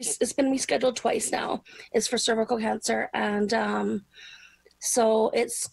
It's, it's been rescheduled twice now. It's for cervical cancer, and um, so it's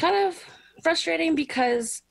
kind of frustrating because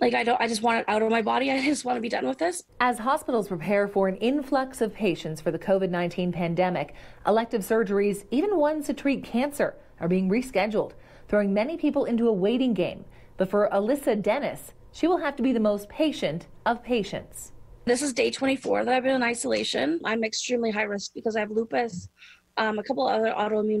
like I don't I just want it out of my body. I just want to be done with this. As hospitals prepare for an influx of patients for the COVID-19 pandemic, elective surgeries, even ones to treat cancer, are being rescheduled, throwing many people into a waiting game. But for Alyssa Dennis, she will have to be the most patient of patients. This is day 24 that I've been in isolation. I'm extremely high risk because I have lupus, um, a couple other autoimmune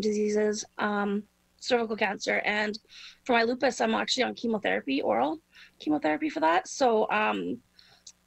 diseases, um, cervical cancer, and for my lupus, I'm actually on chemotherapy, oral chemotherapy for that. So um,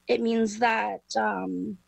it means that um,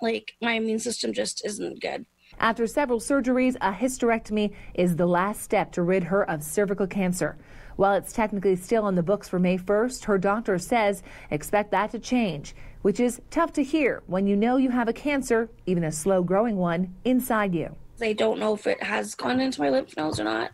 like my immune system just isn't good. After several surgeries, a hysterectomy is the last step to rid her of cervical cancer. While it's technically still on the books for May 1st, her doctor says expect that to change, which is tough to hear when you know you have a cancer, even a slow growing one, inside you. They don't know if it has gone into my lymph nodes or not.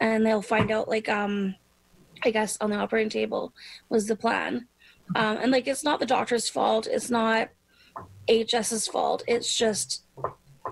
And they'll find out, like, um, I guess, on the operating table was the plan. Um, and, like, it's not the doctor's fault. It's not AHS's fault. It's just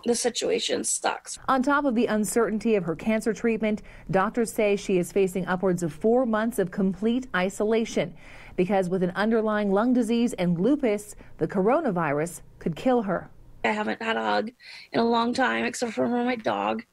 the situation sucks. On top of the uncertainty of her cancer treatment, doctors say she is facing upwards of four months of complete isolation because with an underlying lung disease and lupus, the coronavirus could kill her. I haven't had a hug in a long time except for my dog.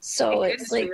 So it's like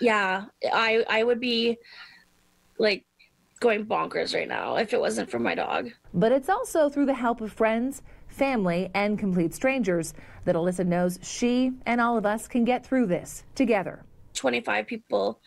yeah, I I would be like going bonkers right now if it wasn't for my dog. But it's also through the help of friends, family, and complete strangers that Alyssa knows she and all of us can get through this together. 25 people,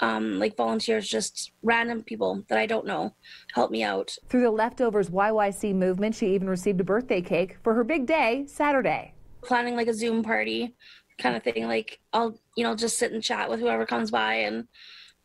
um, like volunteers, just random people that I don't know, help me out. Through the Leftovers YYC movement, she even received a birthday cake for her big day, Saturday. Planning like a Zoom party kind of thing. Like I'll, you know, just sit and chat with whoever comes by and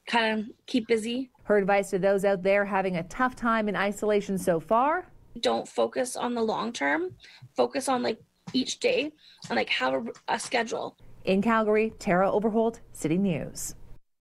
kind of keep busy. Her advice to those out there having a tough time in isolation so far don't focus on the long term, focus on like each day and like have a, a schedule. In Calgary, Tara Overholt, City News.